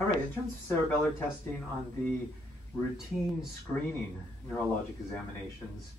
All right, in terms of cerebellar testing on the routine screening neurologic examinations,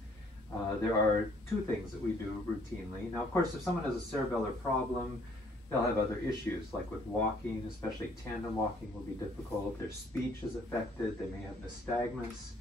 uh, there are two things that we do routinely. Now, of course, if someone has a cerebellar problem, they'll have other issues, like with walking, especially tandem walking will be difficult. Their speech is affected. They may have nystagmus.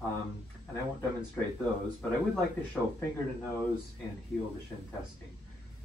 Um, and I won't demonstrate those, but I would like to show finger to nose and heel to shin testing.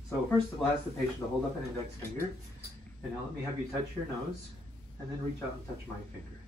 So first, I'll ask the patient to hold up an index finger, and now let me have you touch your nose, and then reach out and touch my finger.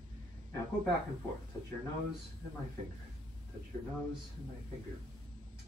Now go back and forth, touch your nose and my finger, touch your nose and my finger.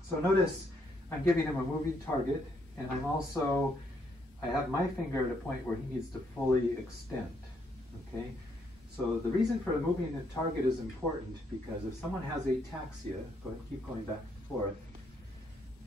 So notice I'm giving him a moving target, and I'm also, I have my finger at a point where he needs to fully extend, okay? So the reason for moving the target is important because if someone has ataxia, go ahead and keep going back and forth,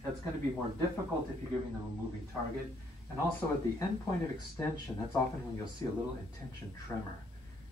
that's going to be more difficult if you're giving them a moving target. And also at the end point of extension, that's often when you'll see a little intention tremor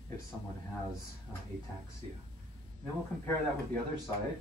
if someone has uh, ataxia. And then we'll compare that with the other side,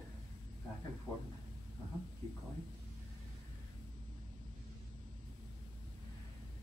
back and forth. Uh -huh. Keep going.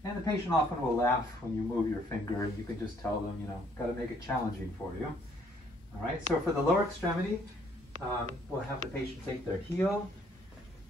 And the patient often will laugh when you move your finger. You can just tell them, you know, got to make it challenging for you. All right, so for the lower extremity, um, we'll have the patient take their heel,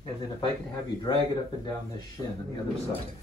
and then if I could have you drag it up and down this shin on the other side.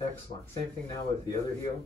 Excellent. Same thing now with the other heel.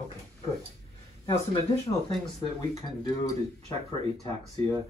Okay, good. Now, some additional things that we can do to check for ataxia.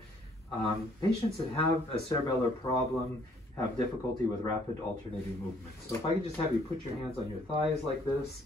Um, patients that have a cerebellar problem have difficulty with rapid alternating movement. So if I could just have you put your hands on your thighs like this,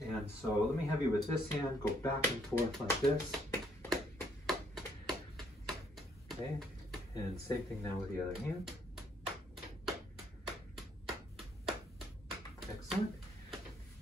and so let me have you with this hand go back and forth like this. Okay, and same thing now with the other hand. Excellent.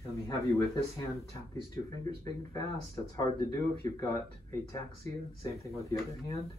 Let me have you with this hand tap these two fingers big and fast. That's hard to do if you've got ataxia. Same thing with the other hand.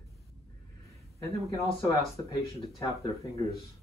And then we can also ask the patient to tap their fingers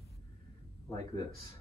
like this.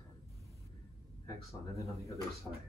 Excellent. And then on the other side.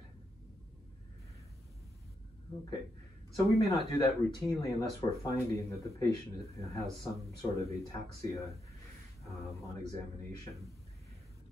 Okay. So we may not do that routinely unless we're finding that the patient has some sort of ataxia um, on examination.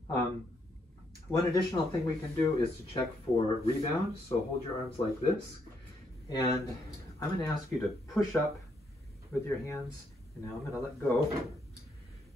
Um, one additional thing we can do is to check for rebound. So hold your arms like this. And I'm going to ask you to push up with your hands. And now I'm going to let go.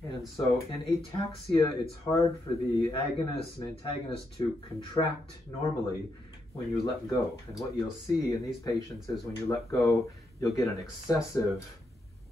And so in ataxia, it's hard for the agonist and antagonist to contract normally when you let go. And what you'll see in these patients is when you let go, you'll get an excessive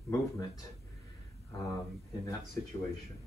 movement um, in that situation.